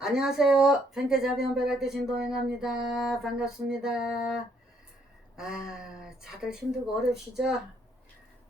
안녕하세요. 팽태자비형 배갈때 신동행합니다. 반갑습니다. 아, 다들 힘들고 어렵시죠?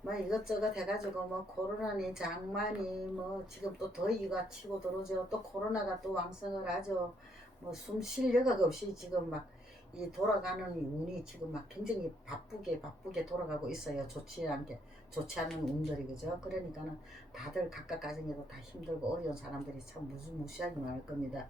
뭐 이것저것 해가지고 뭐 코로나니 장마니 뭐 지금 또 더위가 치고 들어오죠. 또 코로나가 또 왕성을 하죠. 뭐 숨 쉴 여가 없이 지금 막 이 돌아가는 이 운이 지금 막 굉장히 바쁘게 바쁘게 돌아가고 있어요. 좋지 않게 좋지 않은 운들이 그죠. 그러니까는 다들 각각 가정에도 다 힘들고 어려운 사람들이 참 무수무시하게 많을 겁니다.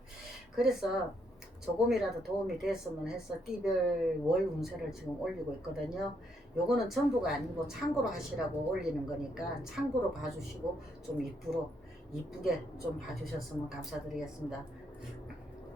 그래서 조금이라도 도움이 됐으면 해서 띠별 월 운세를 지금 올리고 있거든요. 요거는 전부가 아니고 참고로 하시라고 올리는 거니까 참고로 봐주시고 좀 이쁘로 이쁘게 좀 봐주셨으면 감사드리겠습니다.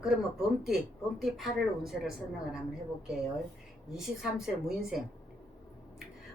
그러면 범띠, 범띠 8월 운세를 설명을 한번 해볼게요. 23세 무인생.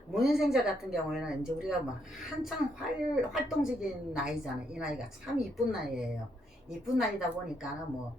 무인생자 같은 경우에는 이제 우리가 막 한창 활, 활동적인 나이잖아요. 이 나이가 참 이쁜 나이예요. 이쁜 나이다 보니까 뭐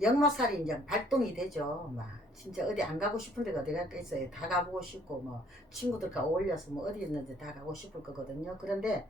역마살이 이제 발동이 되죠. 막 진짜 어디 안 가고 싶은 데가 어디 있어요. 다 가보고 싶고 뭐 친구들과 어울려서 뭐 어디 있는지 다 가고 싶을 거거든요. 그런데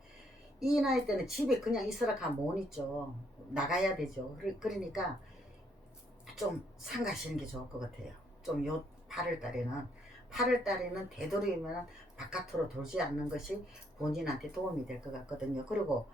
이 나이 때는 집에 그냥 있으라 하면 못 있죠. 나가야 되죠. 그러- 그러니까 좀 상가시는 게 좋을 것 같아요. 좀 요 8월 달에는 8월 달에는 되도록이면 바깥으로 돌지 않는 것이 본인한테 도움이 될 것 같거든요. 그리고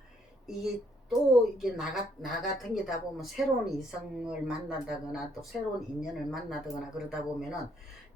이게 또 이게 나가 나가 댕기다 보면 새로운 이성을 만난다거나 또 새로운 인연을 만나거나 그러다 보면은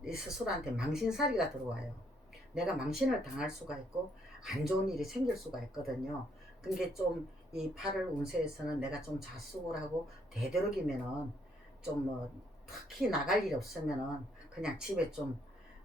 이 스스로한테 망신살이가 들어와요. 내가 망신을 당할 수가 있고 안 좋은 일이 생길 수가 있거든요. 그게 좀 이 8월 운세에서는 내가 좀 자숙을 하고 되도록이면은 좀 뭐 특히 나갈 일 없으면은 그냥 집에 좀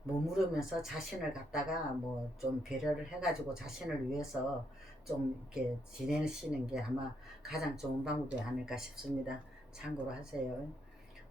머무르면서 자신을 갖다가 뭐 좀 배려를 해가지고 자신을 위해서 좀 이렇게 지내시는 게 아마 가장 좋은 방법이 아닐까 싶습니다. 참고로 하세요.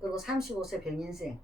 그리고 35세 병인생.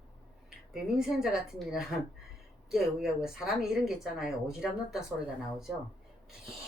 병인생자 같은 우리가 왜 사람이 이런 게 있잖아요. 오지랖 넣다 소리가 나오죠.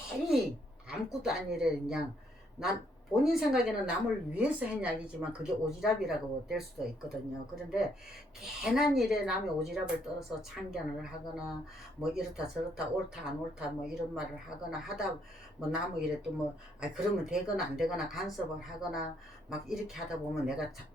괜히 아무것도 아니래 그냥 난 본인 생각에는 남을 위해서 한 이야기지만 그게 오지랖이라고 될 수도 있거든요. 그런데 괜한 일에 남의 오지랖을 떨어서 참견을 하거나 뭐 이렇다 저렇다 옳다 안 옳다 뭐 이런 말을 하거나 하다 뭐 나무 일에 또뭐 아 그러면 되거나 안 되거나 간섭을 하거나 막 이렇게 하다 보면 내가 자-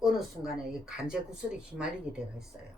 어느 순간에 이 간제 구슬이 휘말리게 되어 있어요.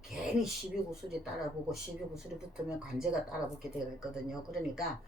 괜히 시비 구슬이 따라보고 시비 구슬이 붙으면 관제가 따라붙게 되어 있거든요. 그러니까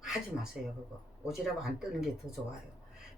하지 마세요 그거 오지랖 안 뜨는 게 더 좋아요.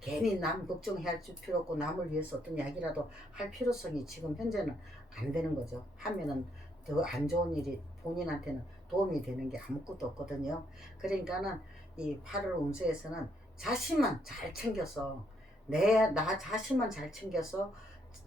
괜히 남 걱정해야 할 필요 없고 남을 위해서 어떤 이야기라도 할 필요성이 지금 현재는 안 되는 거죠. 하면은 더 안 좋은 일이 본인한테는 도움이 되는 게 아무것도 없거든요. 그러니까는 이 8월 운세에서는 자신만 잘 챙겨서 내 나 자신만 잘 챙겨서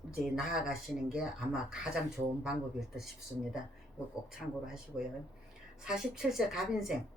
이제 나아가시는 게 아마 가장 좋은 방법일 듯 싶습니다. 이거 꼭 참고로 하시고요. 47세 갑인생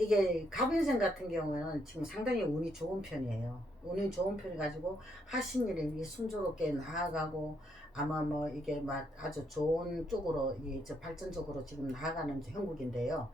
이게 갑인생 같은 경우에는 지금 상당히 운이 좋은 편이에요. 운이 좋은 편이 가지고 하신 일이 순조롭게 나아가고 아마 뭐 이게 막 아주 좋은 쪽으로 이저 발전적으로 지금 나아가는 형국인데요.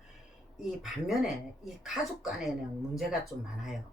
이 반면에 이 가족 간에는 문제가 좀 많아요.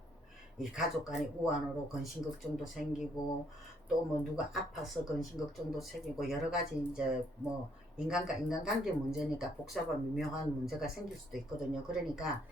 이 가족 간의 우환으로 근심걱정도 생기고 또 뭐 누가 아파서 근심걱정도 생기고 여러 가지 이제 뭐 인간과 인간관계 문제니까 복잡한 미묘한 문제가 생길 수도 있거든요. 그러니까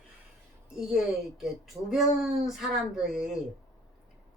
이게 이렇게 주변 사람들이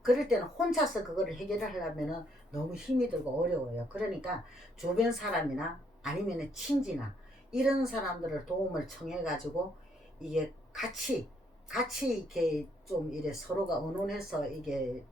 그럴 때는 혼자서 그거를 해결을 하려면은 너무 힘이 들고 어려워요. 그러니까 주변 사람이나 아니면은 친지나 이런 사람들을 도움을 청해 가지고 이게 같이 같이 이렇게 좀 이래 서로가 의논해서 이게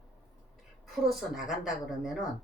풀어서 나간다 그러면은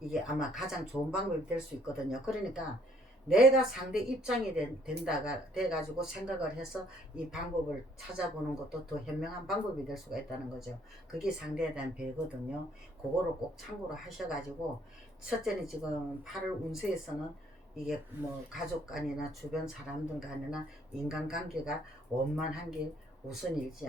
이게 아마 가장 좋은 방법이 될 수 있거든요. 그러니까 내가 상대 입장이 된, 된다가 돼가지고 생각을 해서 이 방법을 찾아보는 것도 더 현명한 방법이 될 수가 있다는 거죠. 그게 상대에 대한 배거든요. 그거를 꼭 참고로 하셔가지고 첫째는 지금 8월 운세에서는 이게 뭐 가족 간이나 주변 사람들 간이나 인간관계가 원만한 게 우선이지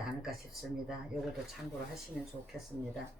않을까 싶습니다. 이것도 참고로 하시면 좋겠습니다.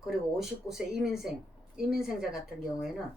그리고 59세 이민생, 이민생자 같은 경우에는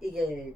이게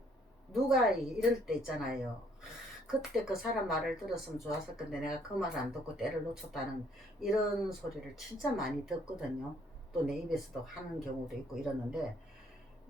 누가 이- 이럴 때 있잖아요. 하, 그때 그 사람 말을 들었으면 좋았을 건데 내가 그 말을 안 듣고 때를 놓쳤다는 이런 소리를 진짜 많이 듣거든요. 또 내 입에서도 하는 경우도 있고 이러는데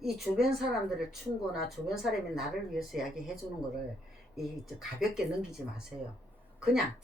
이 주변 사람들을 충고나 주변 사람이 나를 위해서 이야기해 주는 거를 이 가볍게 넘기지 마세요. 그냥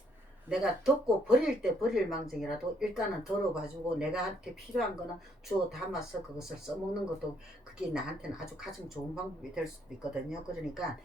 내가 덮고 버릴 때 버릴 망정이라도 일단은 덜어가지고 내가한테 필요한 거는 주워 담아서 그것을 써먹는 것도 그게 나한테는 아주 가장 좋은 방법이 될 수도 있거든요. 그러니까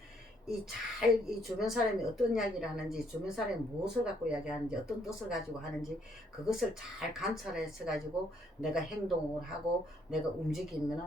이 잘 이 주변 사람이 어떤 이야기를 하는지 주변 사람이 무엇을 갖고 이야기하는지 어떤 뜻을 가지고 하는지 그것을 잘 관찰해서 가지고 내가 행동을 하고 내가 움직이면은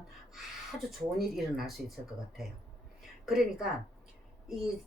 아주 좋은 일이 일어날 수 있을 것 같아요. 그러니까 이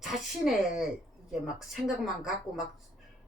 자신의 이게 막 생각만 갖고 막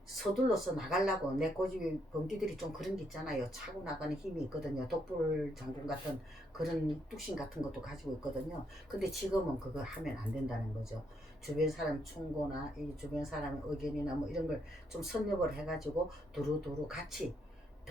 서둘러서 나가려고 내 고집 범띠들이 좀 그런 게 있잖아요. 차고 나가는 힘이 있거든요. 독불 장군 같은 그런 뚝심 같은 것도 가지고 있거든요. 근데 지금은 그거 하면 안 된다는 거죠. 주변 사람 충고나 이 주변 사람의 의견이나 뭐 이런 걸 좀 선협을 해가지고 두루두루 같이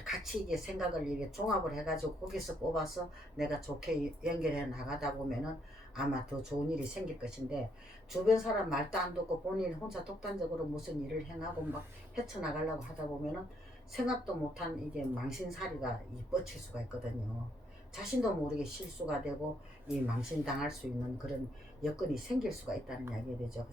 같이 이게 생각을 이게 종합을 해가지고 거기서 뽑아서 내가 좋게 연결해 나가다 보면은 아마 더 좋은 일이 생길 것인데 주변 사람 말도 안 듣고 본인 혼자 독단적으로 무슨 일을 행하고 막 헤쳐나가려고 하다 보면은 생각도 못한 이게 망신살이가 이 뻗칠 수가 있거든요. 자신도 모르게 실수가 되고 이 망신당할 수 있는 그런 여건이 생길 수가 있다는 이야기가 되죠.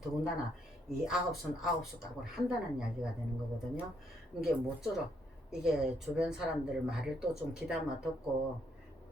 더군다나 이 아홉선 아홉수 각오를 한다는 이야기가 되는 거거든요. 이게 모쪼록 이게 주변 사람들 말을 또 좀 귀담아 듣고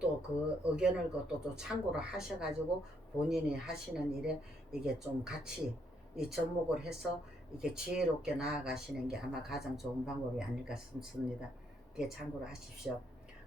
또 그 의견을 또, 또 참고를 하셔가지고 본인이 하시는 일에 이게 좀 같이 이 접목을 해서 이게 지혜롭게 나아가시는 게 아마 가장 좋은 방법이 아닐까 싶습니다. 이게 참고를 하십시오.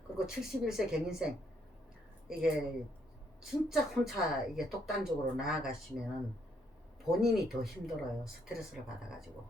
그리고 71세 경인생 이게 진짜 혼자 이게 독단적으로 나아가시면은 본인이 더 힘들어요. 스트레스를 받아가지고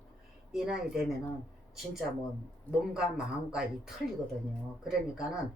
이 나이 되면은 진짜 뭐 몸과 마음과 이 틀리거든요. 그러니까는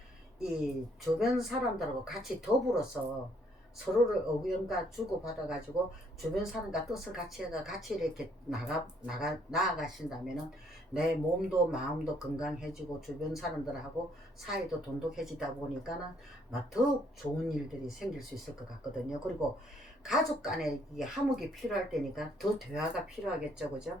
이 주변 사람들하고 같이 더불어서 서로를 의견과 주고 받아가지고 주변 사람과 뜻을 같이 해가 같이 이렇게 나가 나가 나아가신다면은 내 몸도 마음도 건강해지고 주변 사람들하고 사이도 돈독해지다 보니까는 막 더욱 좋은 일들이 생길 수 있을 것 같거든요. 그리고 가족 간에 이게 화목이 필요할 때니까 더 대화가 필요하겠죠, 그죠?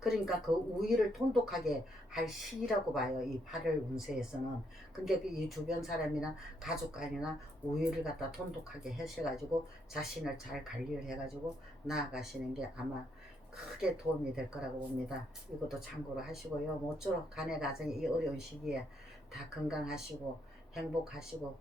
그러니까 그 우위를 돈독하게 할 시기라고 봐요, 이 8월 운세에서는. 근데 그이 주변 사람이나 가족 간이나 우위를 갖다 돈독하게 하셔가지고 자신을 잘 관리를 해가지고 나아가시는 게 아마 크게 도움이 될 거라고 봅니다. 이것도 참고로 하시고요. 모쪼록 간의 가정이 이 어려운 시기에 다 건강하시고 행복하시고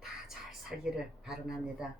다 잘 살기를 바랍니다.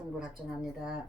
승불합정합니다.